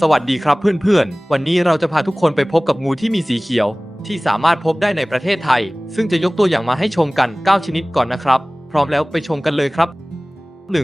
สวัสดีครับเพื่อนๆ วันนี้เราจะพาทุกคนไปพบกับงูที่มีสีเขียว ที่สามารถพบได้ในประเทศไทย ซึ่งจะยกตัวอย่างมาให้ชมกัน 9 ชนิดก่อนนะครับ พร้อมแล้วไปชมกันเลยครับ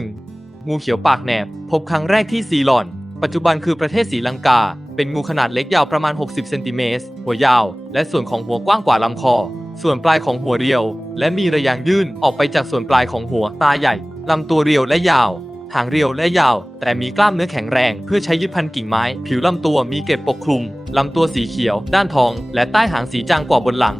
1. งูเขียวปากแหนบ พบครั้งแรกที่ซีลอน ปัจจุบันคือประเทศศรีลังกา เป็นงูขนาดเล็กยาวประมาณ 60 เซนติเมตร หัวยาว และส่วนของหัวกว้างกว่าลำคอ ส่วนปลายของหัวเรียว และมีระยางยื่นออกไปจากส่วนปลายของหัว ตาใหญ่ลำตัวเรียวและยาว หางเรียวและยาว แต่มีกล้ามเนื้อแข็งแรง เพื่อใช้ยึดพันกิ่งไม้ ผิวลำตัวมีเกล็ดปกคลุมลำตัวสีเขียว ด้านท้อง และใต้หางสีจางกว่าบนหลัง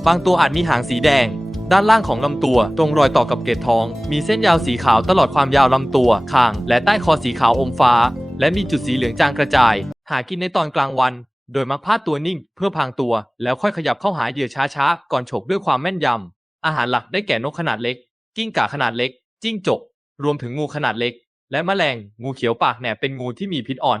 บางตัวอาจมีหางสีแดง ด้านล่างของลำตัว ตรงรอยต่อกับเกล็ดท้อง มีเส้นยาวสีขาวตลอดความยาวลำตัวคาง และใต้คอสีขาวอมฟ้า และมีจุดสีเหลืองจางกระจาย หากินในตอนกลางวัน โดยมักพาดตัวนิ่ง เพื่อพรางตัว แล้วค่อยขยับเข้าหาเหยื่อช้าๆก่อนฉกด้วยความแม่นยำอาหารหลักได้แก่นกขนาดเล็ก กิ้งก่าขนาดเล็ก จิ้งจก รวมถึงงูขนาดเล็ก และแมลงงูเขียวปากแหนบเป็นงูที่มีพิษอ่อน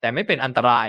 แต่ไม่เป็นอันตราย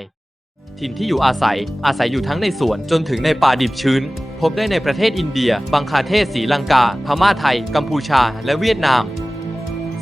ถิ่นที่อยู่อาศัย อาศัยอยู่ทั้งในสวนจนถึงในป่าดิบชื้น พบได้ในประเทศอินเดีย บังคลาเทศศรีลังกา พม่าไทย กัมพูชา และเวียดนาม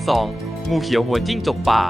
2. งูเขียวหัวจิ้งจกป่า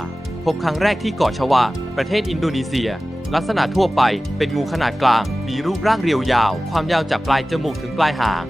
พบครั้งแรกที่เกาะชวา ประเทศอินโดนีเซีย ลักษณะทั่วไป เป็นงูขนาดกลาง มีรูปร่างเรียวยาว ความยาวจากปลายจมูกถึงปลายหาง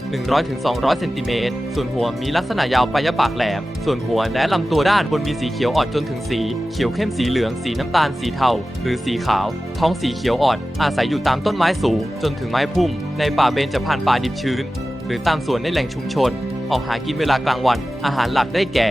100-200 เซนติเมตร ส่วนหัวมีลักษณะยาวปลายปากแหลม ส่วนหัวและลำตัวด้านบนมีสีเขียวอ่อนจนถึงสี เขียวเข้มสีเหลือง สีน้ำตาล สีเทา หรือสีขาว ท้องสีเขียวอ่อน อาศัยอยู่ตามต้นไม้สูง จนถึงไม้พุ่ม ในป่าเบญจพรรณป่าดิบชื้น หรือตามสวนในแหล่งชุมชน ออกหากินเวลากลางวัน อาหารหลักได้แก่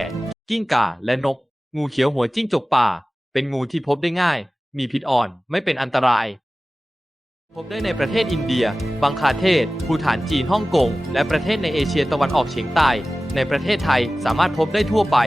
กิ้งก่าและนก งูเขียวหัวจิ้งจกป่า เป็นงูที่พบได้ง่าย มีพิษอ่อน ไม่เป็นอันตราย พบได้ในประเทศอินเดีย บังคลาเทศ ภูฐานจีนฮ่องกง และประเทศในเอเชียตะวันออกเฉียงใต้ ในประเทศไทยสามารถพบได้ทั่วไป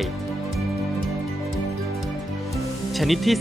ชนิดที่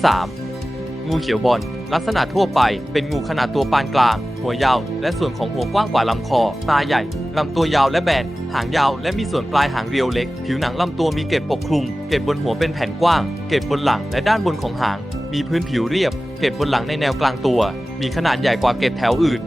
3 งูเขียวบอลลักษณะทั่วไปเป็นงูขนาดตัวปานกลาง หัวยาว และส่วนของหัวกว้างกว่าลำคอ ตาใหญ่ ลำตัวยาวและแบน หางยาว และมีส่วนปลายหางเรียวเล็ก ผิวหนังลำตัวมีเกล็ดปกคลุม เกล็ดบนหัวเป็นแผ่นกว้าง เกล็ดบนหลังและด้านบนของหาง มีพื้นผิวเรียบ เกล็ดบนหลังในแนวกลางตัว มีขนาดใหญ่กว่าเกล็ดแถวอื่น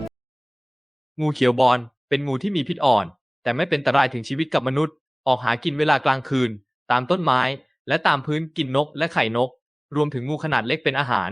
งูเขียวบอลเป็นงูที่มีพิษอ่อน แต่ไม่เป็นอันตรายถึงชีวิตกับมนุษย์ ออกหากินเวลากลางคืน ตามต้นไม้ และตามพื้นกินนกและไข่นก รวมถึงงูขนาดเล็กเป็นอาหาร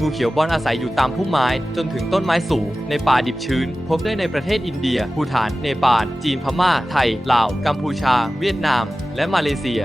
งูเขียวบอลอาศัยอยู่ตามพุ่มไม้จนถึงต้นไม้สูง ในป่าดิบชื้น พบได้ในประเทศอินเดีย ภูฐาน เนปาล จีน พม่า ไทย ลาว กัมพูชา เวียดนาม และมาเลเซีย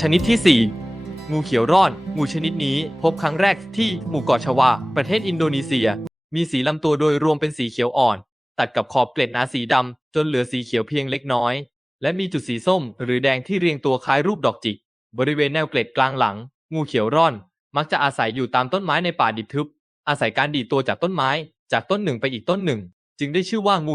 ชนิดที่ 4 งูเขียวร่อน งูชนิดนี้พบครั้งแรกที่หมู่เกาะชวา ประเทศอินโดนีเซีย มีสีลำตัวโดยรวมเป็นสีเขียวอ่อน ตัดกับขอบเกล็ดหนาสีดำจนเหลือสีเขียวเพียงเล็กน้อย และมีจุดสีส้มหรือแดงที่เรียงตัวคล้ายรูปดอกจิก บริเวณแนวเกล็ดกลางหลัง งูเขียวร่อน มักจะอาศัยอยู่ตามต้นไม้ในป่าดิบทึบ อาศัยการดีดตัวจากต้นไม้ จากต้นหนึ่งไปอีกต้นหนึ่ง จึงได้ชื่อว่างู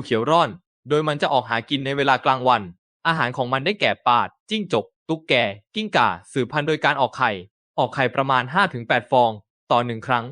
เขียวร่อน โดยมันจะออกหากินในเวลากลางวัน อาหารของมันได้แก่ปาดจิ้งจก ตุ๊กแก กิ้งก่า สืบพันธุ์โดยการออกไข่ ออกไข่ประมาณ 5-8 ฟอง ต่อหนึ่งครั้ง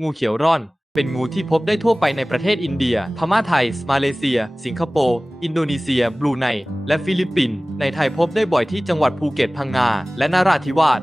งูเขียวร่อน เป็นงูที่พบได้ทั่วไปในประเทศอินเดีย พม่าไทย มาเลเซีย สิงคโปร์ อินโดนีเซีย บรูไน และฟิลิปปินส์ ในไทยพบได้บ่อยที่จังหวัดภูเก็ต พังงา และนราธิวาส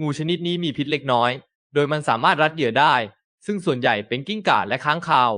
งูชนิดนี้มีพิษเล็กน้อย โดยมันสามารถรัดเหยื่อได้ ซึ่งส่วนใหญ่เป็นกิ้งก่าและค้างคาว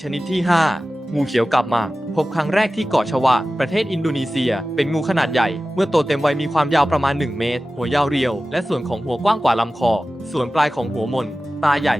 ชนิดที่ 5 งูเขียวกลับมา พบครั้งแรกที่เกาะชวา ประเทศอินโดนีเซีย เป็นงูขนาดใหญ่ เมื่อโตเต็มวัยมีความยาวประมาณ 1 เมตร หัวยาวเรียว และส่วนของหัวกว้างกว่าลำคอ ส่วนปลายของหัวมน ตาใหญ่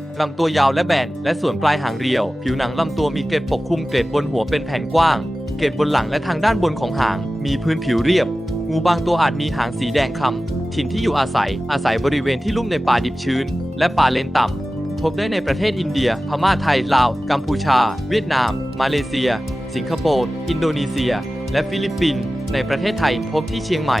ลำตัวยาวและแบน และส่วนปลายหางเรียว ผิวหนังลำตัวมีเกล็ดปกคลุมเกล็ดบนหัวเป็นแผ่นกว้าง เกล็ดบนหลังและทางด้านบนของหาง มีพื้นผิวเรียบ งูบางตัวอาจมีหางสีแดงคล้ำถิ่นที่อยู่อาศัย อาศัยบริเวณที่ลุ่มในป่าดิบชื้น และป่าเลนต่ำ พบได้ในประเทศอินเดีย พม่าไทย ลาว กัมพูชา เวียดนาม มาเลเซีย สิงคโปร์ อินโดนีเซีย และฟิลิปปินส์ ในประเทศไทยพบที่เชียงใหม่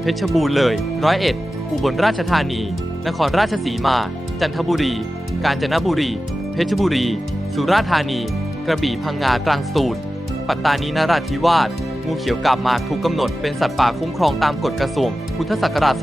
เพชรบูรณ์เลย ร้อยเอ็ด อุบลราชธานี นครราชสีมา จันทบุรี กาญจนบุรี เพชรบุรี สุราษฎร์ธานี กระบี่ พังงา ตรังสูตูลปัตตานี นราธิวาส งูเขียวกาบหมากถูกกำหนดเป็นสัตว์ป่าคุ้มครองตามกฎกระทรวง พุทธศักราช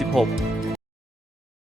2546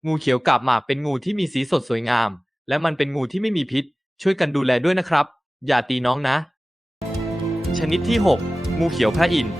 งูเขียวกาบหมากเป็นงูที่มีสีสดสวยงาม และมันเป็นงูที่ไม่มีพิษ ช่วยกันดูแลด้วยนะครับ อย่าตีน้องนะ ชนิดที่ 6 งูเขียวพระอินทร์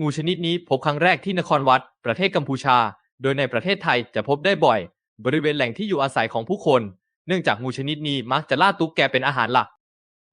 งูชนิดนี้พบครั้งแรกที่นครวัด ประเทศกัมพูชา โดยในประเทศไทยจะพบได้บ่อย บริเวณแหล่งที่อยู่อาศัยของผู้คน เนื่องจากงูชนิดนี้มักจะล่าตุ๊กแกเป็นอาหารหลัก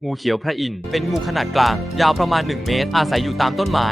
งูเขียวพระอินทร์เป็นงูขนาดกลาง ยาวประมาณ 1 เมตร อาศัยอยู่ตามต้นไม้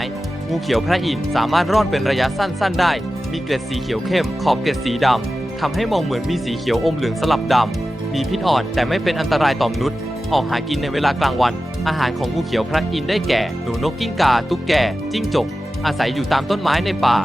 งูเขียวพระอินทร์สามารถร่อนเป็นระยะสั้นๆ ได้ มีเกล็ดสีเขียวเข้ม ขอบเกล็ดสีดำทำให้มองเหมือนมีสีเขียวอมเหลืองสลับดำ มีพิษอ่อนแต่ไม่เป็นอันตรายต่อมนุษย์ ออกหากินในเวลากลางวัน อาหารของงูเขียวพระอินทร์ได้แก่ หนูนกกิ้งกา ตุ๊กแก จิ้งจก อาศัยอยู่ตามต้นไม้ในป่า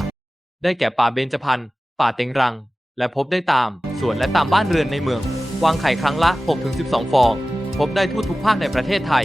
ได้แก่ป่าเบญจพรรณ ป่าเต็งรัง และพบได้ตามสวนและตามบ้านเรือนในเมือง วางไข่ครั้งละ 6-12 ฟอง พบได้ทั่วทุกภาคในประเทศไทย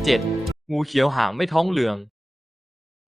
7. งูเขียวหางไม่ท้องเหลือง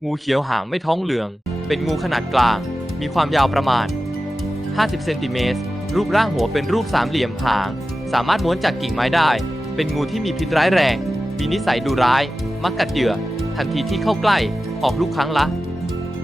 งูเขียวหางไม่ท้องเหลือง เป็นงูขนาดกลาง มีความยาวประมาณ 50 เซนติเมตร รูปร่างหัวเป็นรูปสามเหลี่ยมหาง สามารถม้วนจากกิ่งไม้ได้ เป็นงูที่มีพิษร้ายแรง มีนิสัยดุร้าย มักกัดเหยื่อ ทันทีที่เข้าใกล้ ออกลูกครั้งละ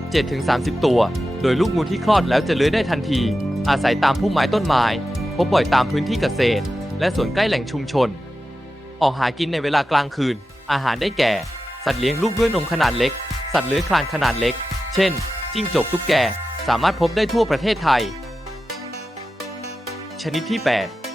7-30 ตัว โดยลูกงูที่คลอดแล้วจะเลื้อยได้ทันที อาศัยตามพุ่มไม้ต้นไม้ พบบ่อยตามพื้นที่เกษตร และสวนใกล้แหล่งชุมชน ออกหากินในเวลากลางคืน อาหารได้แก่ สัตว์เลี้ยงลูกด้วยนมขนาดเล็ก สัตว์เลื้อยคลานขนาดเล็ก เช่น จิ้งจกตุ๊กแก สามารถพบได้ทั่วประเทศไทย ชนิดที่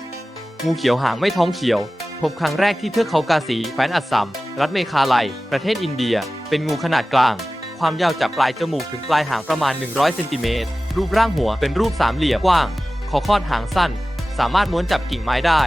8 งูเขียวหางไม่ท้องเขียว พบครั้งแรกที่เทือกเขากาสีแคว้นอัสสัม รัฐเมฆาลัย ประเทศอินเดีย เป็นงูขนาดกลาง ความยาวจากปลายจมูกถึงปลายหางประมาณ 100 เซนติเมตร รูปร่างหัวเป็นรูปสามเหลี่ยมกว้าง คอคอดหางสั้น สามารถม้วนจับกิ่งไม้ได้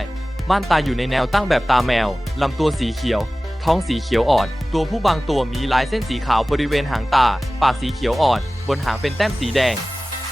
ม่านตาอยู่ในแนวตั้งแบบตาแมว ลำตัวสีเขียว ท้องสีเขียวอ่อน ตัวผู้บางตัวมีลายเส้นสีขาวบริเวณหางตา ปากสีเขียวอ่อน บนหางเป็นแต้มสีแดง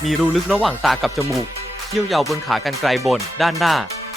มีรูลึกระหว่างตากับจมูก เขี้ยวยาวบนขากรรไกรบน ด้านหน้า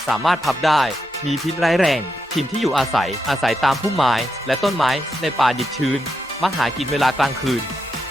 สามารถพับได้ มีพิษร้ายแรง ถิ่นที่อยู่อาศัย อาศัยตามพุ่มไม้และต้นไม้ในป่าดิบชื้น มักหากินเวลากลางคืน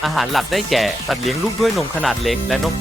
อาหารหลักได้แก่สัตว์เลี้ยงลูกด้วยนมขนาดเล็กและนก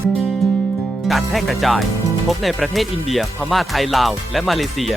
การแพร่กระจาย พบในประเทศอินเดีย พม่าไทยลาว และมาเลเซีย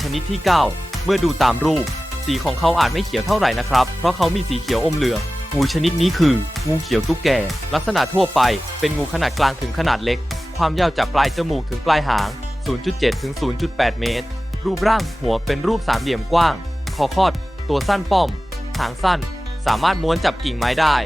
ชนิดที่ 9 เมื่อดูตามรูป สีของเขาอาจไม่เขียวเท่าไหร่นะครับ เพราะเขามีสีเขียวอมเหลือง งูชนิดนี้คือ งูเขียวตุ๊กแก ลักษณะทั่วไป เป็นงูขนาดกลางถึงขนาดเล็ก ความยาวจากปลายจมูกถึงปลายหาง 0.7 ถึง 0.8 เมตร รูปร่างหัวเป็นรูปสามเหลี่ยมกว้าง คอคอด ตัวสั้นป้อม หางสั้น สามารถม้วนจับกิ่งไม้ได้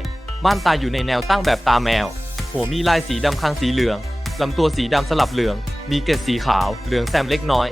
ม่านตาอยู่ในแนวตั้งแบบตาแมว หัวมีลายสีดำคางสีเหลืองลำตัวสีดำสลับเหลือง มีเกล็ดสีขาว เหลืองแซมเล็กน้อย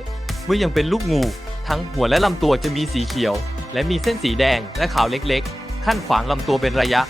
เมื่อยังเป็นลูกงู ทั้งหัวและลำตัวจะมีสีเขียว และมีเส้นสีแดงและขาวเล็กๆ ขั้นขวางลำตัวเป็นระยะ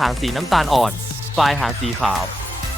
หางสีน้ำตาลอ่อน ปลายหางสีขาว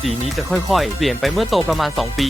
สีนี้จะค่อยๆ เปลี่ยนไปเมื่อโตประมาณ 2 ปี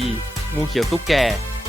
งูเขียวตุ๊กแก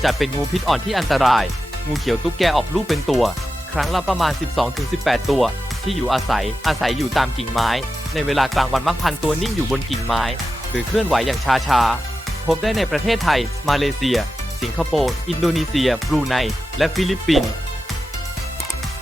จัดเป็นงูพิษอ่อนที่อันตราย งูเขียวตุ๊กแกออกลูกเป็นตัว ครั้งละประมาณ 12-18 ตัว ที่อยู่อาศัยอาศัยอยู่ตามกิ่งไม้ ในเวลากลางวันมักพันตัวนิ่งอยู่บนกิ่งไม้ หรือเคลื่อนไหวอย่างช้าๆพบได้ในประเทศไทย มาเลเซีย สิงคโปร์ อินโดนีเซีย บรูไน และฟิลิปปินส์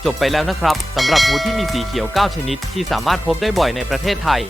จบไปแล้วนะครับสำหรับงูที่มีสีเขียว 9 ชนิด ที่สามารถพบได้บ่อยในประเทศไทย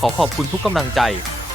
ขอขอบคุณทุกกำลังใจ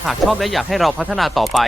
หากชอบและอยากให้เราพัฒนาต่อไป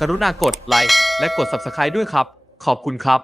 กรุณากดไลค์และกด Subscribe ด้วยครับ ขอบคุณครับ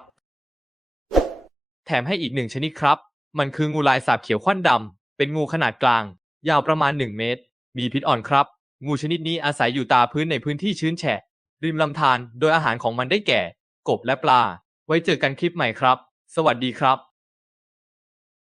แถมให้อีกหนึ่งชนิดครับ มันคืองูลายสาบเขียวขวั้นดำเป็นงูขนาดกลาง ยาวประมาณ 1 เมตร มีพิษอ่อนครับ งูชนิดนี้อาศัยอยู่ตาพื้นในพื้นที่ชื้นแฉะ ริมลำธารโดยอาหารของมันได้แก่ กบและปลา ไว้เจอกันคลิปใหม่ครับ สวัสดีครับ